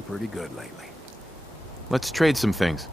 pretty good lately. Let's trade some things.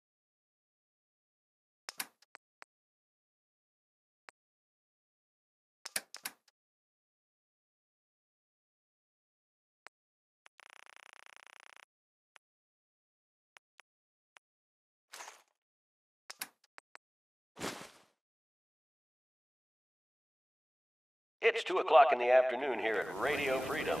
It's 2 o'clock in the afternoon here at Radio Freedom.